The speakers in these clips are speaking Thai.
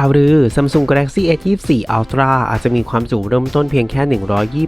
ข่าวลือ Samsung Galaxy S24 Ultra อาจจะมีความจุเริ่มต้นเพียงแค่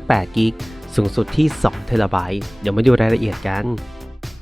128 กิก สูงสุดที่ 2 เทราไบต์ เดี๋ยวมาดูรายละเอียดกัน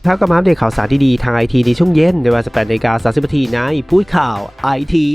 ครับก็มาอัปเดตข่าวสารดีๆ ทางไอทีในช่วงเย็นในเวลา18นาฬิกา30นาทีในพูดข่าวไอที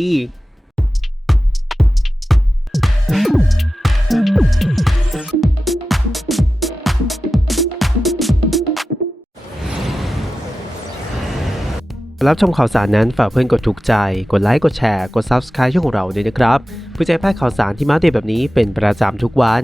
รับชมข่าวสารนั้นฝากเพื่อนกดถูกใจ กดไลค์กดแชร์กด Subscribe ช่องของเราด้วยนะครับเพื่อจะให้พลาดข่าวสารที่มาเดตแบบนี้เป็นประจำทุกวัน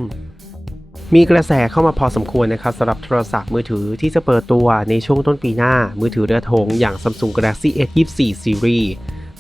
มีกระแสเข้ามาพอสมควรนะครับสำหรับโทรศัพท์มือถือที่จะเปิดตัวในช่วงต้นปีหน้า มือถือเรือธงอย่าง Samsung Galaxy S24 Series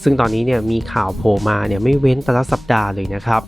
ซึ่งตอนนี้เนี่ยมีข่าวโผล่มาเนี่ยไม่เว้นแต่ละสัปดาห์เลยนะครับ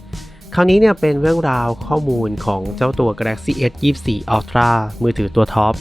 คราวนี้เนี่ยเป็นเรื่องราวข้อมูลของเจ้าตัว Galaxy S24 Ultra มือถือตัวท็อป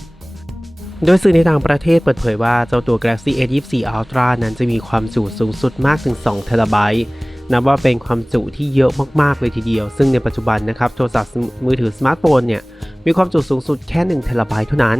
โดยสื่อในต่างประเทศเปิดเผยว่าเจ้าตัว Galaxy S24 Ultra นั้นจะมีความจุสูงสุดมากถึง2เทราไบต์นับว่าเป็นความจุที่เยอะมากๆเลยทีเดียว ซึ่งในปัจจุบันนะครับโทรศัพท์มือถือสมาร์ทโฟนเนี่ยมีความจุสูงสุดแค่1เทราไบต์เท่านั้น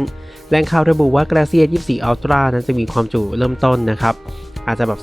แหล่งข่าวระบุว่า Galaxy S24 Ultra นั้นจะมีความจุเริ่มต้นนะครับอาจจะแบบ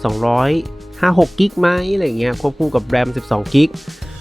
200 56กิกไหมอะไรเงี้ยควบคู่กับ RAM 12กิก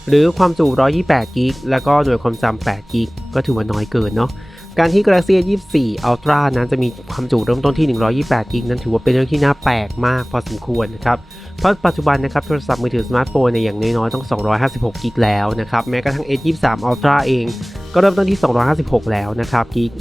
หรือความจุ128กิกแล้วก็หน่วยความจำ8กิกก็ถือว่าน้อยเกินเนาะ การที่ Galaxy S24 Ultra นั้นจะมีความจุเริ่มต้นที่ 128กิกนั้นถือว่าเป็นเรื่องที่น่าแปลกมากพอสมควรนะครับ เพราะปัจจุบันนะครับโทรศัพท์มือถือสมาร์ทโฟนเนี่ยอย่างน้อยๆต้อง 256กิกแล้วนะครับ แม้กระทั่ง S23 Ultra เอง ก็เริ่มต้นที่ 256 แล้วนะครับกิก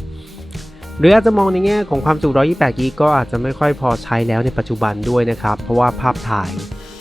หรืออาจจะมองในแง่ของความจุ 128กิกก็อาจจะไม่ค่อยพอใช้แล้วในปัจจุบันด้วยนะครับ เพราะว่าภาพถ่าย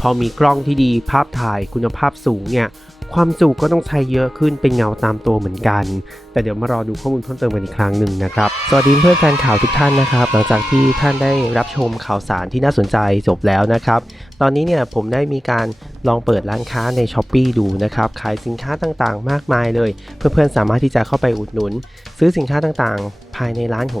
พอมีกล้องที่ดีภาพถ่ายคุณภาพสูงเนี่ย ความจุก็ต้องใช้เยอะขึ้นเป็นเงาตามตัวเหมือนกัน แต่เดี๋ยวมารอดูข้อมูลเพิ่มเติมกันอีกครั้งหนึ่งนะครับ สวัสดีเพื่อนแฟนข่าวทุกท่านนะครับ หลังจากที่ท่านได้รับชมข่าวสารที่น่าสนใจจบแล้วนะครับ ตอนนี้เนี่ยผมได้มีการลองเปิดร้านค้าใน s h อ p e e ดูนะครับ ขายสินค้าต่างๆ มากมายเลย เพื่อนๆสามารถที่จะเข้าไปอุดหนุน ซื้อสินค้าต่างๆ ภายในร้านขอ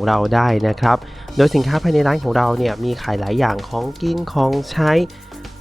งเราได้นะครับ โดยสินค้าภายในร้านของเราเนี่ยมีขายหลายอย่างของกินของใช้